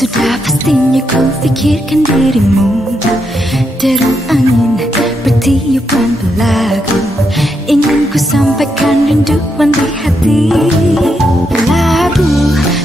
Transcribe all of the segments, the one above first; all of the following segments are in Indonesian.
Sudah pastinya ku pikirkan dirimu. Deru angin bertiupan belagu Ku sampaikan rindu di hati. Lagu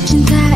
cinta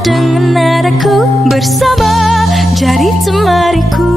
dengan nadaku bersama. Jari temariku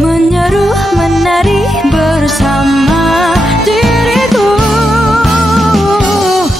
menyeru menari bersama diriku.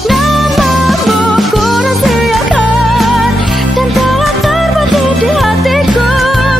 Namamu ku rasiakan dan telah terbati di hatiku.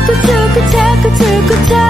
Kutu kuta kutu kuta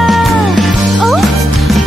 oh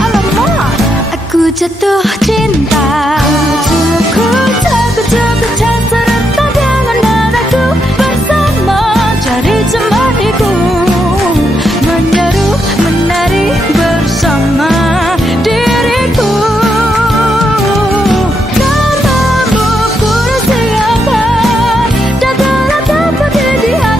alamak aku jatuh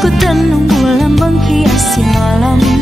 Ku tenung bulan menghiasi malam